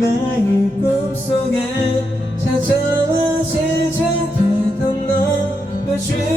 나의 꿈속에 찾아와 시작되던 너. 며칠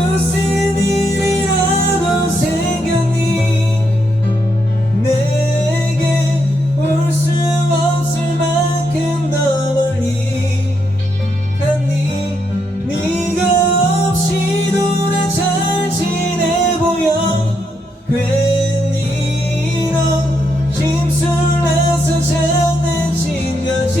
장난친 거지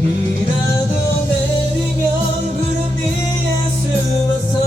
비라도 내리면 구름 위에 숨어서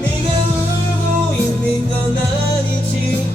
네가 울고 있는 건 아니지.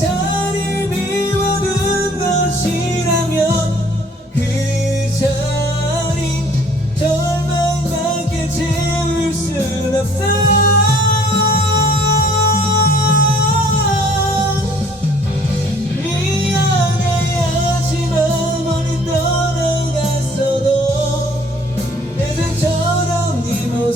time.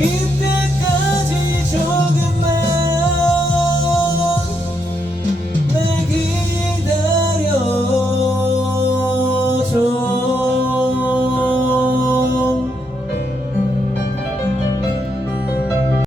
If